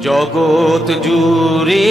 জগৎ জুড়ে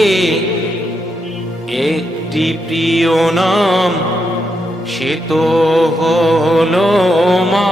একটি প্রিয় নাম, সে তো হলো মা।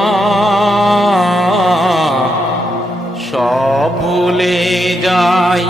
সব ভুলে যাই,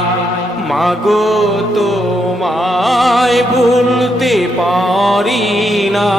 মাগো, তোমায় ভুলতে পারি না।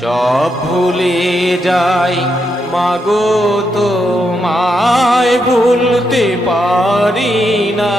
সব ভুলে যাই মাগো তো তোমায় ভুলতে পারি না।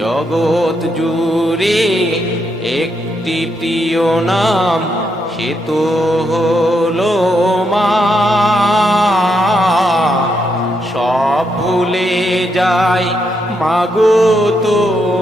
জগৎ জুড়ে একটি প্রিয় নাম, সে তো হলো মা। সব ভুলে যায় মাগো তো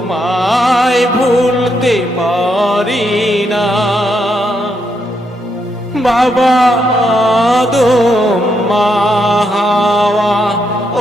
তোমায় ভুলতে পারি বাবা আদম মা হাওয়া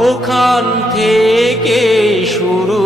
ওখান থেকে শুরু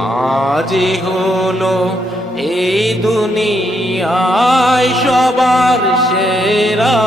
মাঝে হলো এই দুনিয়ায় সবার সেরা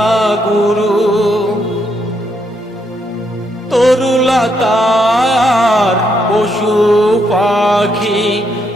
গুরু। তরুলতার পশু পাখি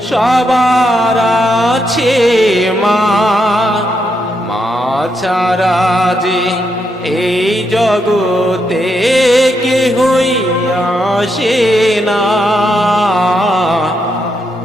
সবার আছে মা ছাড়া এই জগতে কেহই আসে না।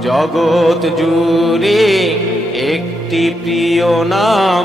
জগৎ জুড়ে একটি প্রিয় নাম,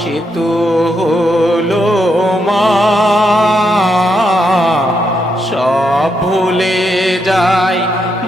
সে তো হলো মা। সব ভুলে যাই,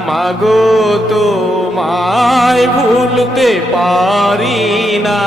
মাগো তোমায় ভুলতে পারি না।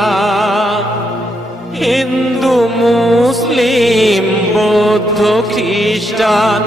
খ্রিস্টান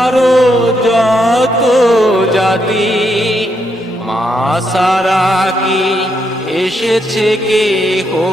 আরও যত জাতি। মা সারা কি এসেছে কে হো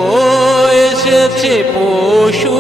এসেছে পশু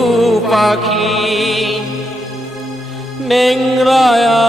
পাখি? নেংরায়া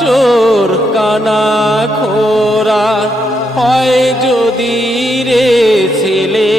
চোর কানা, খোরা হয় যদি রে ছেলে,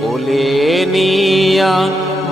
কোলে নিয়া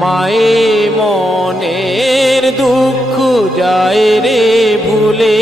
মায়ে মনের দুঃখ যায় রে ভুলে।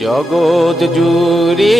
জগৎ জুড়ে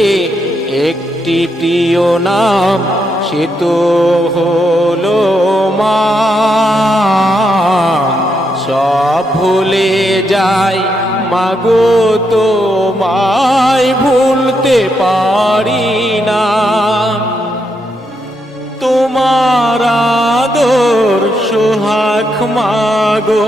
একটি প্রিয় নাম, সে তো হলো মা। সব ভুলে যাই, মাগো তোমায় ভুলতে পারি না। তোমার আদর মাগো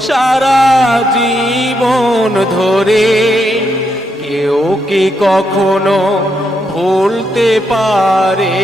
সারা জীবন ধরে। কেউ কি কখনো ভুলতে পারে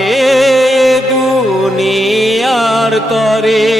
দুনিয়ার তরে?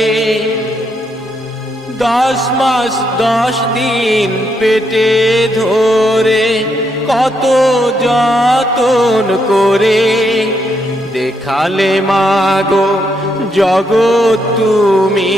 দশ মাস, দশ দিন পেটে ধরে কত যতন করে। দেখালে মাগো জগৎ তুমি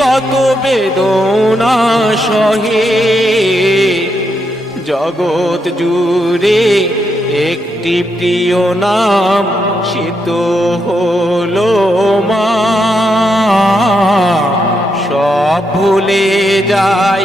কত বেদনা সহে। জগৎ জুড়ে একটি প্রিয় নাম, সে তো হলো মা। সব ভুলে যাই,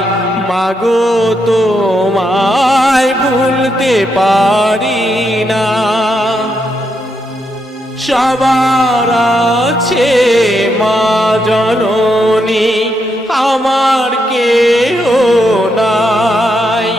মাগো, তোমায় ভুলতে পারি না। সবার আছে মা জননী, আমার কেহ নাই।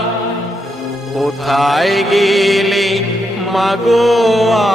কোথায় গেলে মাগো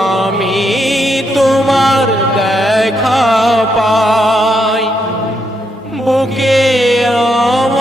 আমি তোমার দেখা পাই? বুকে আমার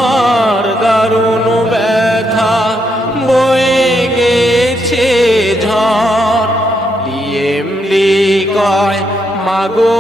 মাগো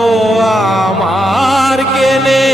আমার কেনে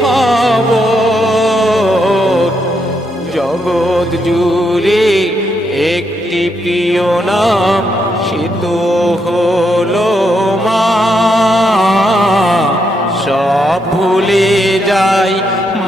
খবর? জগৎ জুড়ে একটি প্রিয় নাম, সে তো হলো মা। সব ভুলে যাই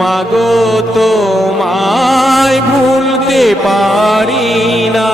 মাগো তোমায় ভুলতে পারি না।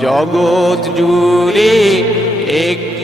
জগৎ জুড়ে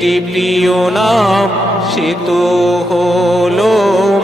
একটি প্রিয় নাম সে তো হলো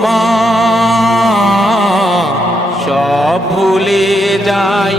মা। সব ভুলে যাই,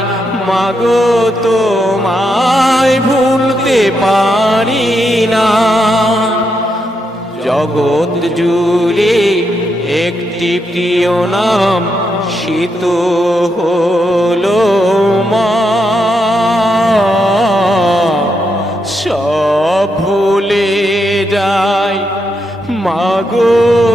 মাগো তোমায় ভুলতে পারি না। জগৎ জুড়ে একটি প্রিয় নাম সেতু হলো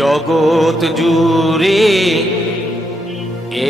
জগৎ জুড়ে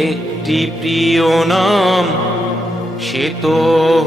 একটি প্রিয় নাম, সে তো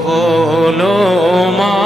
হলো মা।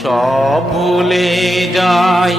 সব ভুলে যাই,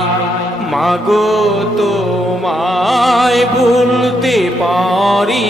মাগো, তোমায় ভুলতে পারি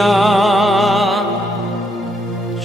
না।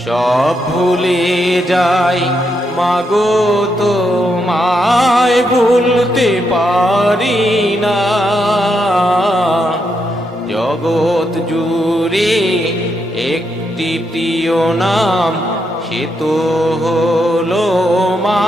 সব ভুলে যাই মাগো, তোমায় ভুলতে পারি না। জগৎ জুড়ে একটি প্রিয় নাম, সে তো হলো মা।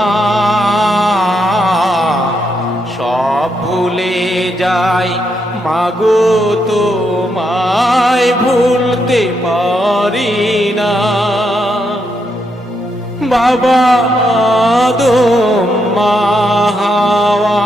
সব ভুলে যাই, মাগো, তোমায় ভুলতে পারি বাবা আদম মা হাওয়া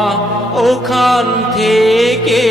ওখান থেকে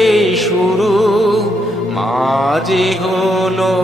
শুরু মাঝে হলো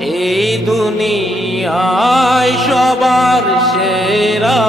এই দুনিয়ায় সবার সেরা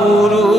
গুরু।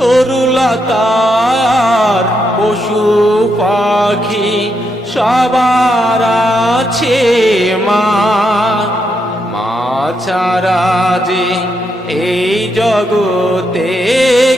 তরুলতার পশু পাখি সবার আছে। ছাড়া যে এই জগতে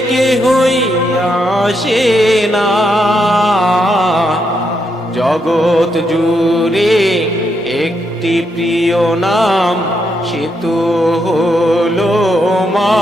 কেহই আসে না। জগৎ জুড়ে একটি প্রিয় নাম, সে তো হলো মা।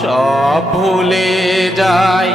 সব ভুলে যায়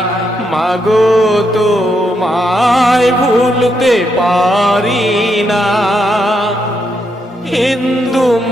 মাগো তোমায় ভুলতে পারি না।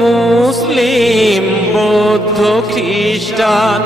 মুসলিম, বৌদ্ধ, খ্রিস্টান,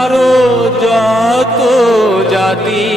আরও যত জাতি,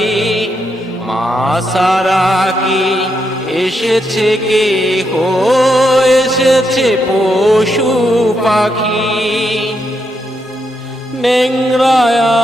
মা সারা কি এসেছে, কে হো এসেছে, পশু পাখি? নেংরায়া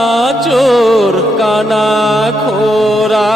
চোর কানা, খোরা,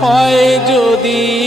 হয় যদি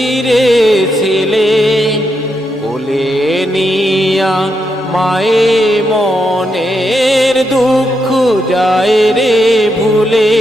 মায়ে মনের দুঃখ যায় রে ভুলে।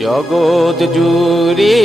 জগৎ জুড়ে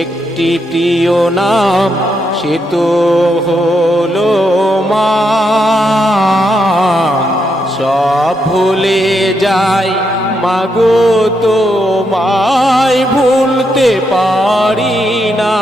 একটি প্রিয় নাম, সে তো হলো মা। সব ভুলে যায় মাগো তো তোমায় ভুলতে পারি না।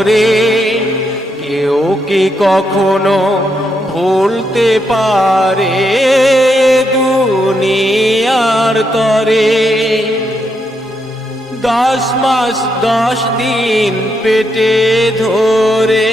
ধরে কেউ কি কখনো ভুলতে পারে দুনিয়ার তরে? দশ মাস, দশ দিন পেটে ধরে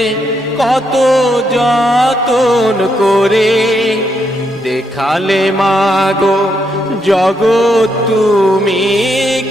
কত যতন করে দেখালে মাগো জগৎ তুমি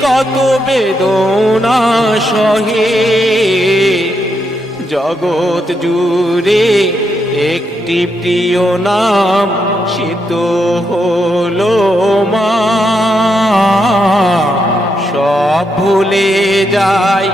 কত বেদনা সহে। জগৎ জুড়ে একটি প্রিয় নাম, সে তো হলো মা। সব ভুলে যায়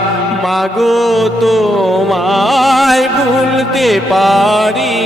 মাগো তোমায় ভুলতে পারি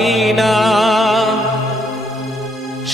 না।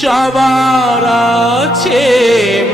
সবার আছে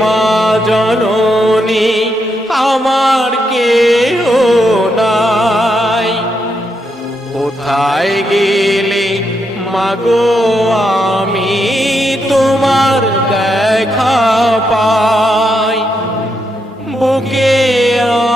মা জননী কোথায় গেলে? মাগো, আমি তোমার দেখা পাই। বুকে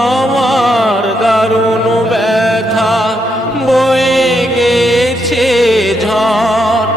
আমার দারুণ ব্যথা, বয়ে গেছে ঝড়।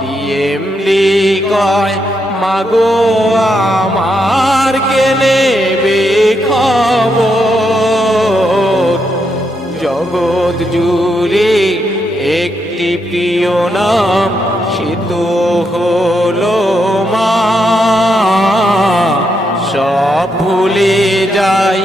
লিয়েম লিক মাগো, আমার কে নেবে খবর জগৎ জুড়ে একটি প্রিয় নাম, সে তো হলো মা। সব ভুলে যাই,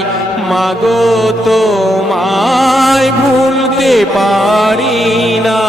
মাগো তোমায় ভুলতে পারি না।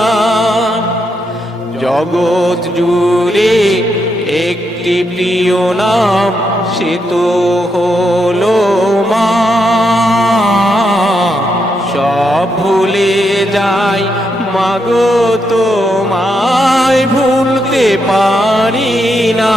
জগৎ জুড়ে একটি প্রিয় নাম, সে তো হলো মাগো তোমায় ভুলতে পারি না।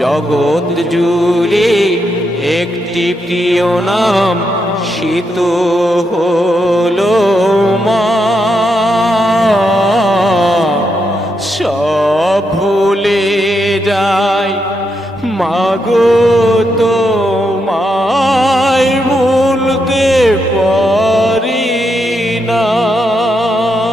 জগৎ জুড়ে একটি প্রিয় নাম শীত হলো